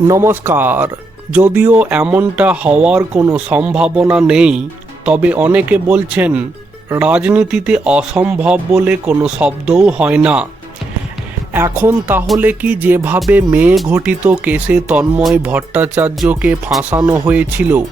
নমস্কার। যদিও এমনটা হওয়ার কোনো সম্ভাবনা নেই, তবে অনেকে বলছেন, রাজনীতিতে অসম্ভব বলে কোনো শব্দও হয় না। এখন তাহলে কি যেভাবে মেয়ে ঘটিত কেসে তন্ময় ভট্টাচার্যকে ফাঁসানো হয়েছিল,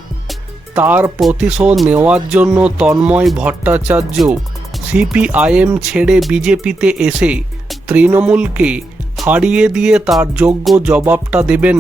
তার প্রতিশোধ নেওয়ার জন্য তন্ময় ভট্টাচার্য সিপিআইএম ছেড়ে বিজেপিতে এসে তৃণমূলকে হারিয়ে দিয়ে তার যোগ্য জবাবটা দেবেন।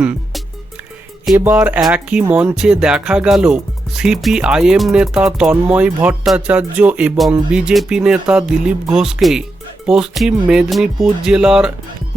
এবার একই মঞ্চে দেখা গেল সিপিআইএম নেতা তন্ময় ভট্টাচার্য এবং বিজেপি নেতা দিলীপ ঘোষকে। পশ্চিম মেদিনীপুর জেলার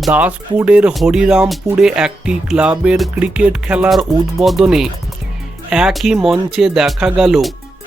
দাসপুরের হরিরামপুরে একটি ক্লাবের ক্রিকেট খেলার উদ্বোধনে একই মঞ্চে দেখা গেল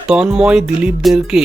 তন্ময় দিলীপদেরকে।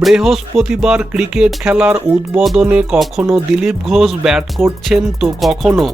বৃহস্পতিবার ক্রিকেট খেলার উদ্বোধনে কখনো দিলীপ ঘোষ ব্যাট করছেন তো কখনো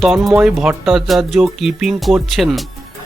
তন্ময় ভট্টাচার্য কিপিং করছেন।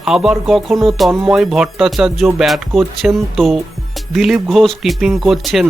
আবার কখনো তন্ময় ভট্টাচার্য ব্যাট করছেন তো দিলীপ ঘোষ কিপিং করছেন।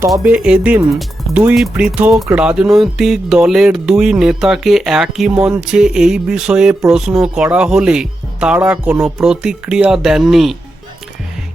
তবে এদিন দুই পৃথক রাজনৈতিক দলের দুই নেতাকে একই মঞ্চে এই বিষয়ে প্রশ্ন করা হলে তারা কোনো প্রতিক্রিয়া দেননি।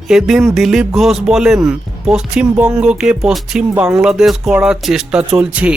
এদিন দিলীপ ঘোষ বলেন পশ্চিমবঙ্গকে পশ্চিম বাংলাদেশ করার চেষ্টা চলছে।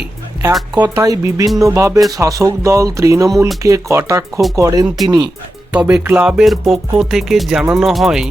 এক কথায় বিভিন্নভাবে শাসক দল তৃণমূলকে কটাক্ষ করেন তিনি। তবে ক্লাবের পক্ষ থেকে জানানো হয়,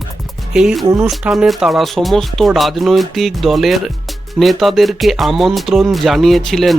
এই অনুষ্ঠানে তারা সমস্ত রাজনৈতিক দলের নেতাদেরকে আমন্ত্রণ জানিয়েছিলেন।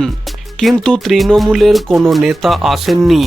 কিন্তু তৃণমূলের কোনো নেতা আসেননি।